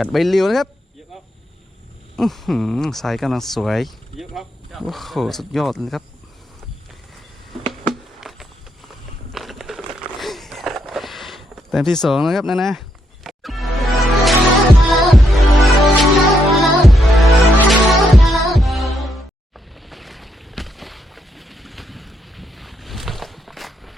กัดใบเลียวนะครับเยอะครับอื้อหือสายกำลังสวยเยอะครับโอ้โหสุดยอดเลยครับแต้มที่สองนะครับนะนะ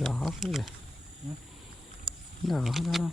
đỏ cái này đỏ đó đâu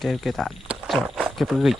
kêu cái tạt chọn cái bức gịch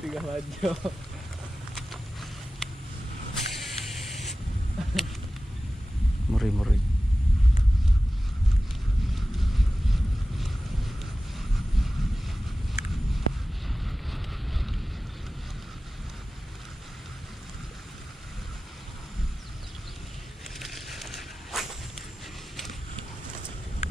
Tiga radio.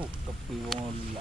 ഓ കപ്പി പോലില്ല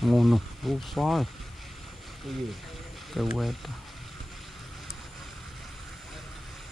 Uno, uh, suave. Oye. Qué huepa.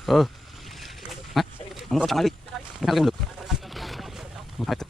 Ờ. Đấy. Không có chẳng đi. Nó không được. Một hai tập.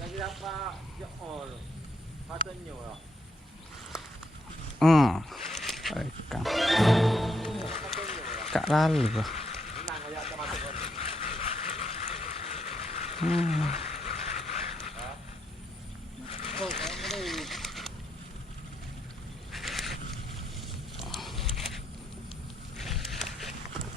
Đây là ba, dọc hồ rồi. Phát nhiều rồi cả 어. 그러니까. 까랄르. 음.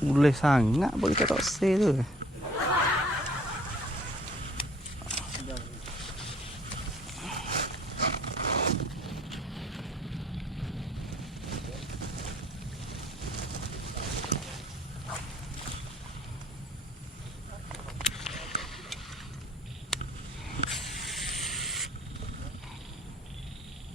Ulay ngã bởi cái kata C tu.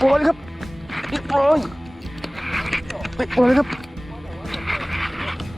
Tuyệt vời ครับ tuyệt vời tuyệt vời ครับ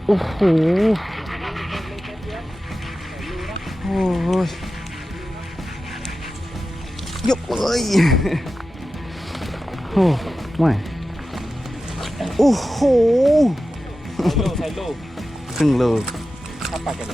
โอ้โหโอ้ยยกเลยโอ้ไม่โอ้โห Hello, hello. ครึ่งโล Apa kan?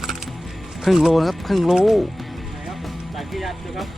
ครึ่งโลนะครับครึ่งโลครับตะกี้ยัดดูครับ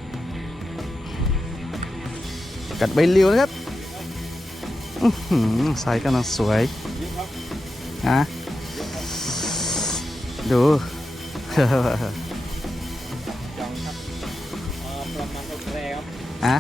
กัดใบเลียวนะครับสายกำลังสวยเยอะครับนะดูจองครับประ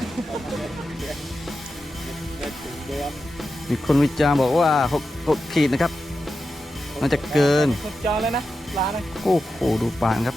มีคนวิจารณ์บอกว่าหกหกขีดนะครับ มันจะเกินสุดจอเลยนะปลาเลยโอ้โหดูปานครับ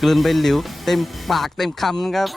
กลืนไปหลิว เต็มปากเต็มคำนะครับ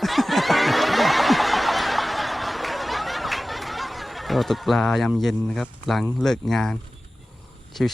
ก็ตกปลายามเย็นนะครับ หลังเลิกงาน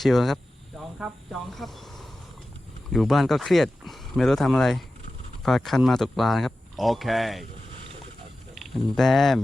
ชิวๆนะครับ จองครับ จองครับ อยู่บ้านก็เครียด ไม่รู้ทำอะไรพาคันมาตกปลานะครับ Okay. เป็นแต้ม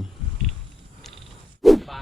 ไป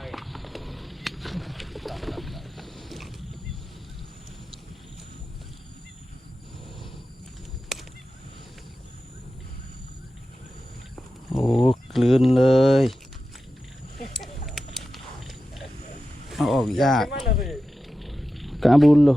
โอ้กลืนเลย เอาออกยากไม่เลยพี่กาบุลโล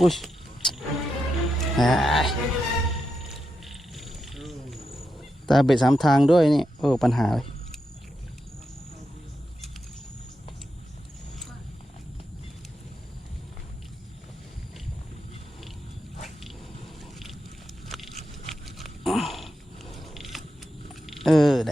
อุ้ยเอ้ยตาเบ็ดสามทางด้วยนี่ โอ้ ปัญหาเลย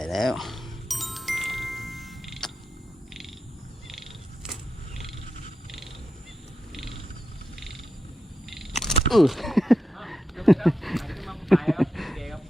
เออได้แล้ว อือเดี๋ยวครับไหนจะมาขายครับโอเคครับ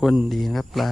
อ้วนดีนะครับปลา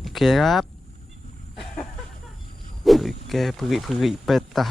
โอเคครับ แกผึริผึริเป็ดตา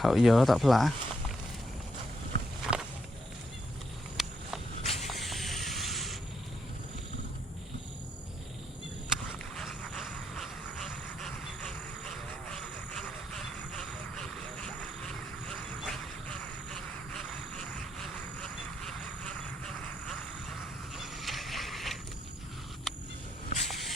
เขาเย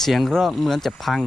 เสียงรอบเหมือนจะพัง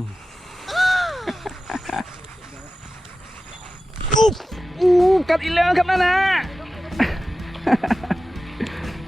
อุ๊บอู้กัดอีกแล้วครับนานา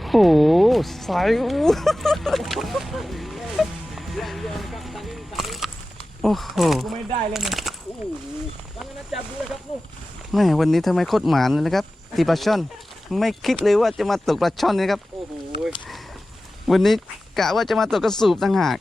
โหสายอู้โอ้โหกูไม่ได้เลยเนี่ยโอ้โหตั้งนะจับดูเลยครับนู่นแม่วันนี้ทำไมโคตรหมานเลยนะครับตีปลาช่อน ไม่คิดเลยว่าจะมาตกปลาช่อนนะครับ โอ้โห วันนี้กะว่าจะมาตกกระสูบต่างหาก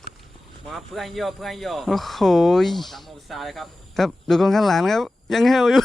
มาเพื่อนย่อเพื่อนย่อโอ้โหยสามองศาเลยครับครับดูคนข้างหลังนะครับ ยังเฮลอยู่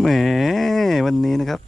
แหมวันนี้นะครับ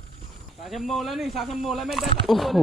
สามชั่วโมงแล้วนี่สามชั่วโมงแล้วไม่ได้สักโอ้ตัวโห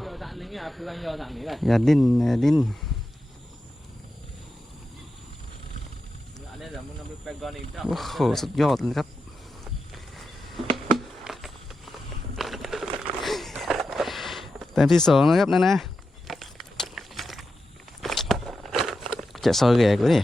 เดี๋ยวสามนี้อะเพื่อนย่อสามนี้เลยอย่าดิ้นอย่าดิ้นอันนี้เดี๋ยวมึงนำไปแปลงก่อนอีกจ้ะโอ้โหสุดยอดเลยครับ ต้มที่สองนะครับนะนะ จะซอยแหกวะนี่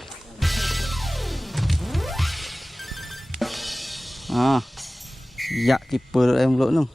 อ่ายะกิเปอร์เอ็มโลนึง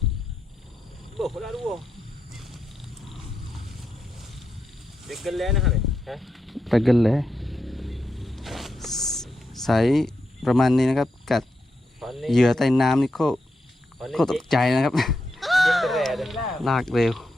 โอ้โหได้ดูเด็กกันแล้วนะครับเนี่ยไปกันเลยใสประมาณนี้นะครับ กัดเหยื่อใต้น้ำนี่โคตรโคตรตกใจนะครับเจ๊กแร่เลยลากเร็ว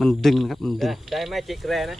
มันดึงนะครับมันดึงได้ไหมเจ๊กแร่นะ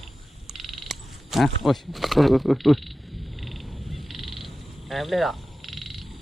ฮะโอ้ยโอ้ยโอ้ยโอ้ยโอ้ยแอมเลยเหรอ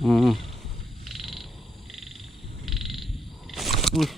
อืมอุ้ย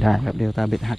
ได้ครับเดี๋ยวตาเบ็ดหัก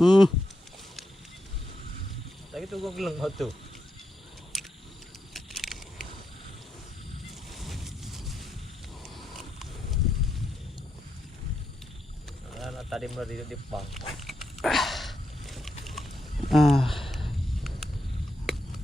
อืม Tapi tu kau geleng kau tu. Nah, tadi mulai di di pang. อ่า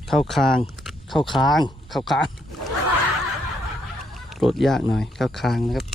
เข้าคาง เข้าคาง เข้าคางโปลดยากหน่อย เข้าคางนะครับ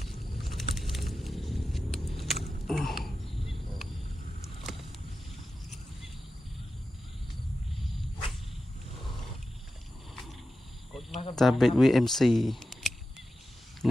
กดมาครับจะเบ็ด VMC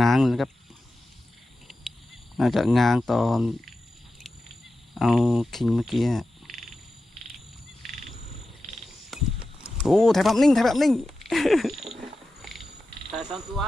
ง้างเลยนะครับ น่าจะง้างตอน เอาคิงเมื่อกี้อะโอ้ถ่ายภาพนิ่งถ่ายภาพนิ่งแต่สองตัว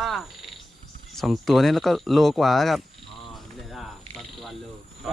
สองตัวนี้แล้วก็โลกว่าแล้วครับอ๋อเนี่ยละสองตัวโล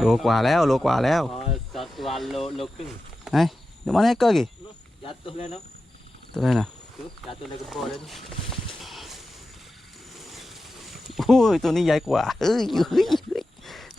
โลกว่าแล้วโลกว่าแล้วอ๋อสองตัวโลโลครึ่งเดี๋ยวมาให้เกอร์กี่ jatuh lah no ตัวไหนน่ะ tu jatuh lah kebor dah tu โอ้ยตัวนี้ใหญ่กว่าเอ้ยเฮ้ยเฮ้ย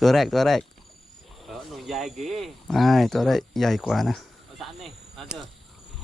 ตัวแรกตัวแรก ไอ้ตัวแรกใหญ่กว่านะ oh sat ni ada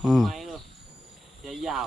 อืม mai tu dia yau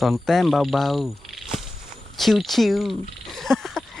สองแต้มเบาๆ ชิว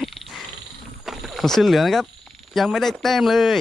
ๆคนเสื้อเหลืองนะครับ ยังไม่ได้แต้มเลย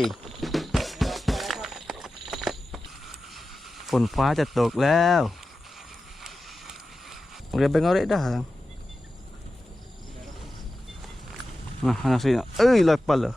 นฟ้าจะตกแล้วเรียบไปงอเรดdah Nah, anak sini. Eh, lepas lah.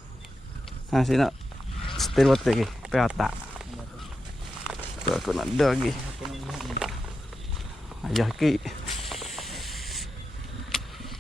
Nah, sini nak setir water lagi. Pe atak. Tu aku nak ada lagi. Ayah ki.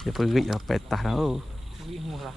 Dia perik lah petah tau. wi mu lah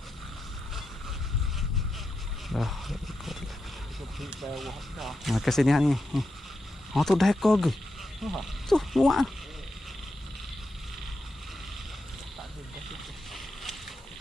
Dah. tu pi bawah dah Nah, ke sini ni. Ni. Oh, tu dah ekor ke? Wah. Tu, muak. tak ada dah situ ขึ้นจิบน้ำนะครั อ๋ họ tôi đây có gửi tôi ngoan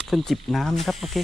phân chịp nám gấp ok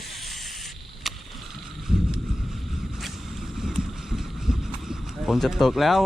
ผมจะตกแล้ว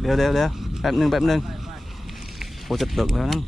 เดี๋ยวเดี๋ยวเดี๋ยวแป๊บหนึ่งแป๊บหนึ่งผมจะตกแล้วนั่น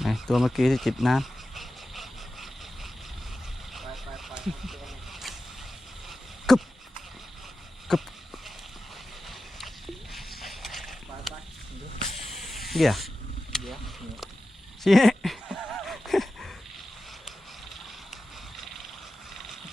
ไหนตัวเมื่อกี้ที่จิบน้ำปไปไปำเกี่ยเดี๋ยวชี้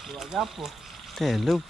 dua gapo เท่ลูก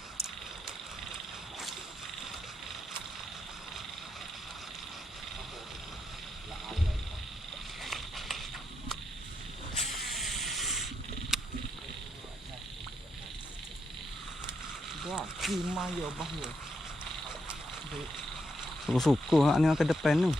dua lima yo bah yo suku-suku ini ke depan tu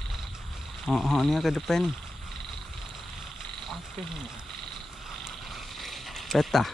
Oh, oh ini ke depan nih. Peta.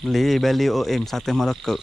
Beli beli OM satu Melaka.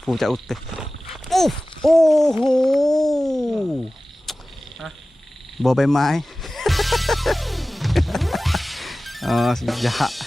Pucat uteh. Uh, oh. oh. Hah? Bobai mai. oh, sejak.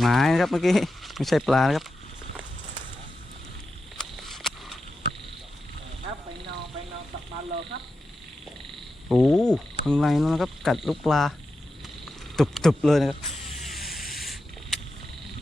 ไม้อ๋อสิยะไม้นะครับเมื่อกี้ไม่ใช่ปลานะครับครับไปนอนไปนอนตักมาโลครับโอ้ข้างในนู้นนะครับ กัดลูกปลาตุบตุบเลยนะครับ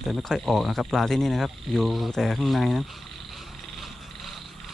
แต่ไม่ค่อยออกนะครับ ปลาที่นี่นะครับ อยู่แต่ข้างในนั้น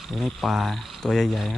อยู่ในปลาตัวใหญ่ๆครับ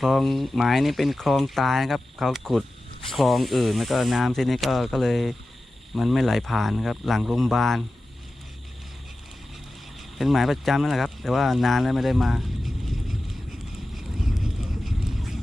คลองไม้นี่เป็นคลองตายนะครับเขาขุดคลองอื่นแล้วก็น้ำที่นี่ก็ก็เลยมันไม่ไหลผ่านครับ หลังโรงพยาบาล เป็นหมายประจำนั่นแหละครับ แต่ว่านานแล้วไม่ได้มา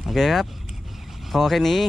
โอเคครับ พอแค่นี้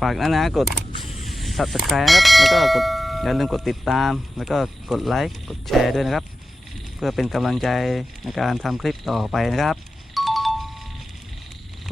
ฝากนะนะกด subscribe ครับ แล้วก็กดอย่าลืมกดติดตาม แล้วก็กดไลค์ กดแชร์ด้วยนะครับ เพื่อเป็นกำลังใจในการทำคลิปต่อไปนะครับ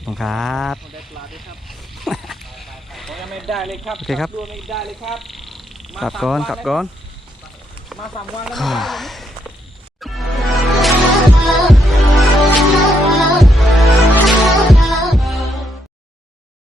อบคุณครับายังไม่ได้เลยครับโอเคครับไม่ได้เลยครับกลับก่อนกลับก่อนมาสามวันแล้ว